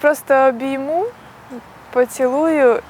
просто обійму, поцілую,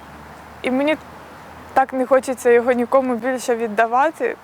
і мені так не хочеться його нікому більше віддавати.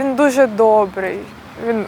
Він дуже добрий. Він,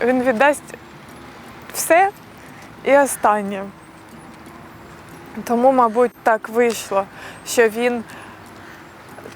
він віддасть все і останнє. Тому, мабуть, так вийшло, що він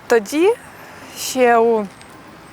тоді, ще у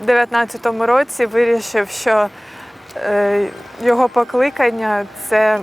19-му році, вирішив, що е, його покликання це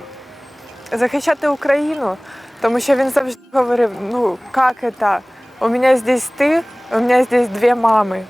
захищати Україну, тому що він завжди говорив: ну, як це? У мене здесь ти, у мене здесь дві мами.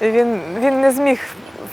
І він, він не зміг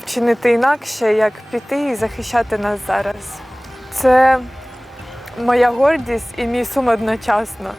вчинити інакше, як піти і захищати нас зараз. Це моя гордість і мій сум одночасно.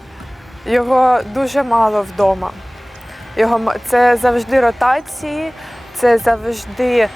Його дуже мало вдома. Його це завжди ротації, це завжди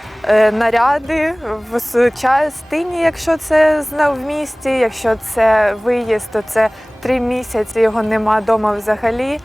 наряди в частині, якщо це в місті, якщо це виїзд, то це три місяці його нема вдома взагалі.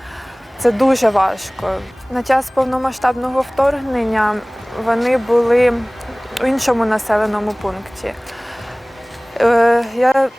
Це дуже важко. На час повномасштабного вторгнення вони були в іншому населеному пункті. Е, я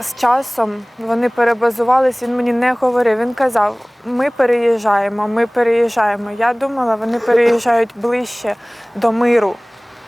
з часом вони перебазувались, він мені не говорив. Він казав: ми переїжджаємо, ми переїжджаємо. Я думала, вони переїжджають ближче до миру,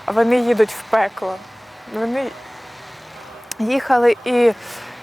а вони їдуть в пекло. Вони їхали і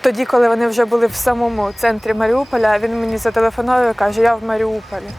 тоді, коли вони вже були в самому центрі Маріуполя, він мені зателефонував і каже, я в Маріуполі.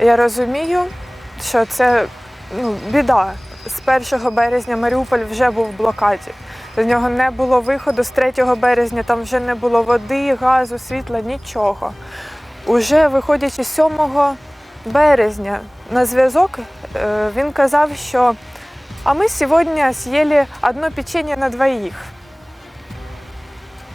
Я розумію, що це ну, біда. З 1 березня Маріуполь вже був в блокаді. З нього не було виходу з 3 березня, там вже не було води, газу, світла, нічого. Уже виходячи з 7 березня на зв'язок, е, він казав, що а ми сьогодні з'їли одно печення на двоїх.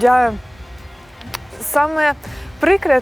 Я саме прикре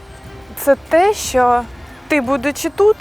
це те, що ти, будучи тут,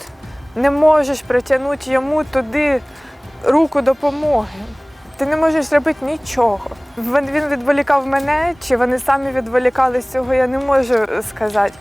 не можеш притягнути йому туди руку допомоги. Ти не можеш зробити нічого. Він відволікав мене, чи вони самі відволікали цього, я не можу сказати.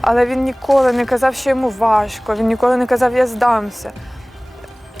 Але він ніколи не казав, що йому важко, він ніколи не казав, я здамся.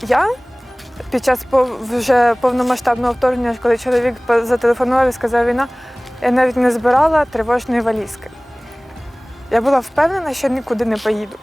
Я під час вже повномасштабного вторгнення, коли чоловік зателефонував і сказав війна, я навіть не збирала тривожної валізки. Я була впевнена, що нікуди не поїду.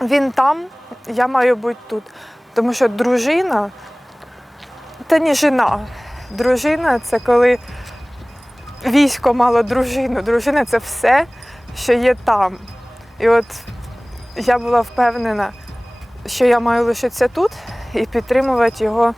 Він там, я маю бути тут. Тому що дружина це не жена. Дружина це коли військо мало дружину. Дружина це все, що є там. І от я була впевнена, що я маю лишитися тут і підтримувати його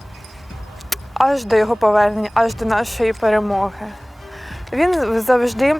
аж до його повернення, аж до нашої перемоги. Він завжди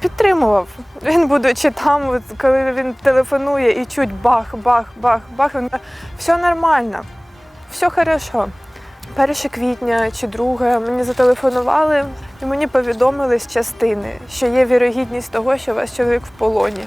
підтримував. Він, будучи там, от, коли він телефонує і чуть бах, бах, бах, бах, він все нормально, все хорошо. 1 квітня чи 2 мені зателефонували і мені повідомили з частини, що є вірогідність того, що у вас чоловік в полоні.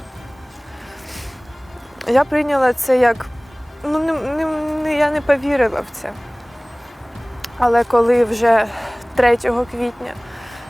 Я прийняла це як ну не, не, я не повірила в це. Але коли вже 3 квітня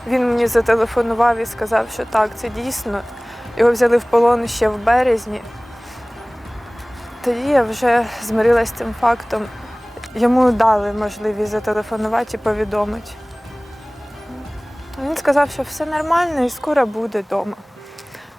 він мені зателефонував і сказав, що так, це дійсно. Його взяли в полон ще в березні. Тоді я вже змирилася з цим фактом. Йому дали можливість зателефонувати і повідомити. Він сказав, що все нормально і скоро буде вдома.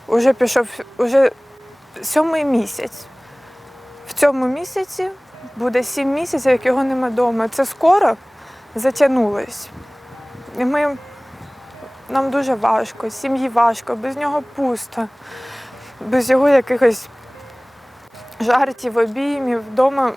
Уже пішов уже сьомий місяць. В цьому місяці буде сім місяців, як його нема вдома. Це скоро затягнулось. І ми нам дуже важко, сім'ї важко, без нього пусто, без його якихось жартів, обіймів, вдома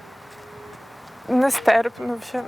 нестерпно вже.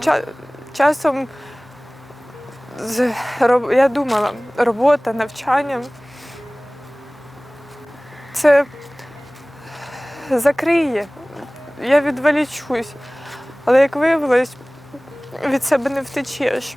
Ча- часом з, роб- я думала, робота, навчання. Це закриє, я відволічусь. Але як виявилось, від себе не втечеш.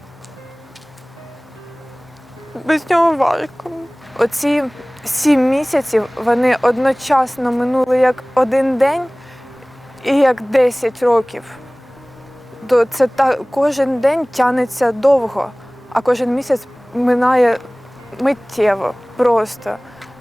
Без нього важко. Оці сім місяців вони одночасно минули як один день і як 10 років. То це та, кожен день тягнеться довго, а кожен місяць минає миттєво просто.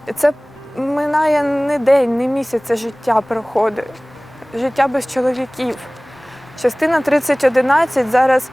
І це минає не день, не місяць, це життя проходить. життя без чоловіків. Частина 3011 зараз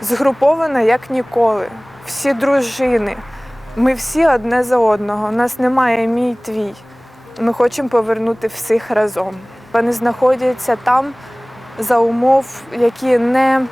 згрупована як ніколи. Всі дружини. Ми всі одне за одного. У нас немає мій твій. Ми хочемо повернути всіх разом. Вони знаходяться там за умов, які не,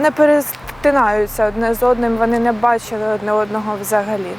не перестинаються одне з одним, вони не бачили одне одного взагалі.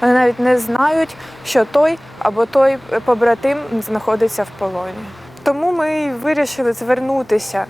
Вони навіть не знають, що той або той побратим знаходиться в полоні. Тому ми й вирішили звернутися,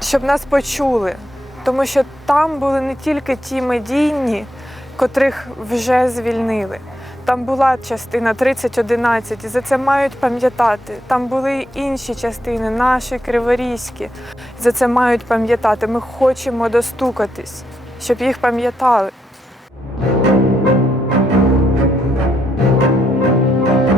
щоб нас почули. Тому що там були не тільки ті медійні, котрих вже звільнили. Там була частина 3011, і за це мають пам'ятати. Там були й інші частини, наші криворізькі. За це мають пам'ятати. Ми хочемо достукатись, щоб їх пам'ятали.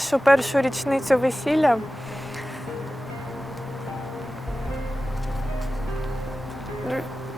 Нашу першу річницю весілля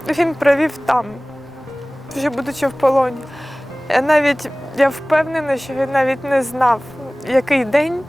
він провів там, вже будучи в полоні. Я навіть я впевнена, що він навіть не знав, який день,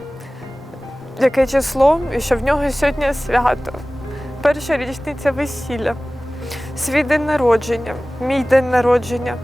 яке число, і що в нього сьогодні свято. Перша річниця весілля, свій день народження, мій день народження.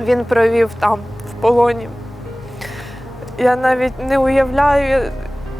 Він провів там, в полоні. Я навіть не уявляю,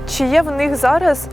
чи є в них зараз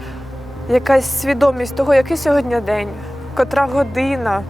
якась свідомість того, який сьогодні день, котра година.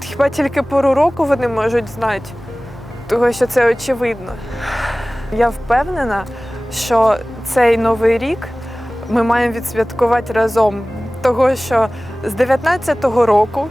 Хіба тільки пору року вони можуть знати, того що це очевидно. Я впевнена, що цей новий рік ми маємо відсвяткувати разом. Того, що з 19-го року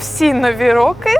всі нові роки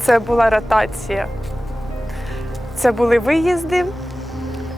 це була ротація. Це були виїзди,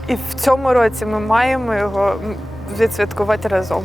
і в цьому році ми маємо його відсвяткувати разом.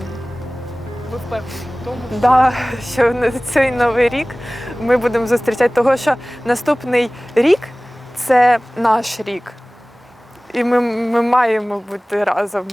Ви впевнені в тому, що Да, що на цей новий рік ми будемо зустрічати, того що наступний рік це наш рік. І ми, ми маємо бути разом.